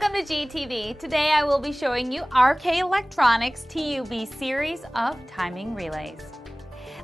GTV. Today I will be showing you RK Electronics TUB series of timing relays.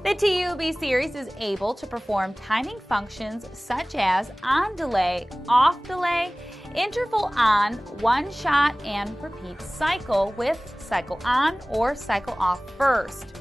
The TUB series is able to perform timing functions such as on delay, off delay, interval on, one shot, and repeat cycle with cycle on or cycle off first.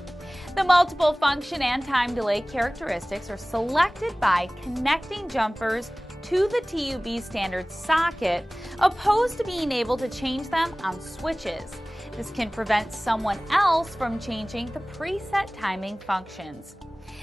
The multiple function and time delay characteristics are selected by connecting jumpers to the TUB standard socket, opposed to being able to change them on switches. This can prevent someone else from changing the preset timing functions.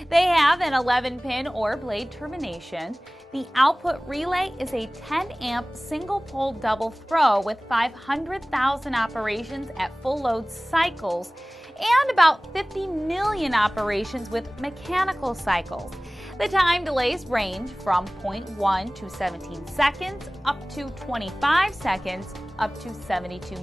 They have an 11 pin or blade termination. The output relay is a 10 amp single pole double throw with 500,000 operations at full load cycles and about 50 million operations with mechanical cycles. The time delays range from 0.1 to 17 seconds up to 25 seconds up to 72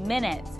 minutes.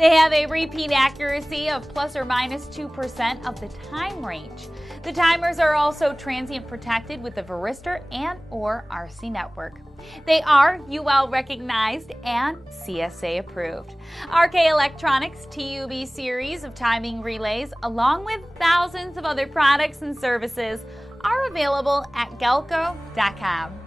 They have a repeat accuracy of plus or minus 2% of the time range. The timers are also transient protected with the Varistor and or RC network. They are UL recognized and CSA approved. RK Electronics TUB series of timing relays along with thousands of other products and services are available at galco.com.